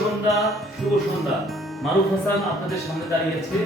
সন্ধ্যা, শুভ সন্ধ্যা। মারুফ হাসান আপনাদের সামনে দাঁড়িয়ে আছে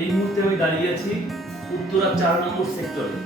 এই মুহূর্তে আমি দাঁড়িয়ে আছি উত্তরা চার নম্বর সেক্টরে।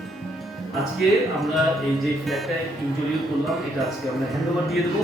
আজকে আমরা এই যে ফ্ল্যাটটা ইন্টারভিউ করলাম, এটা আজকে আমরা হ্যান্ড ওভার দিয়ে দেবো।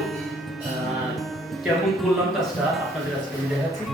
কেমন করলাম কাজটা আপনাদের আজকে আমি দেখাচ্ছি।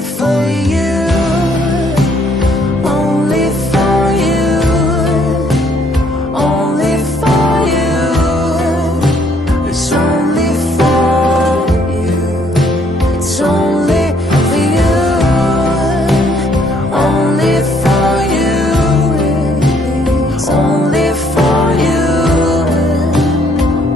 for you.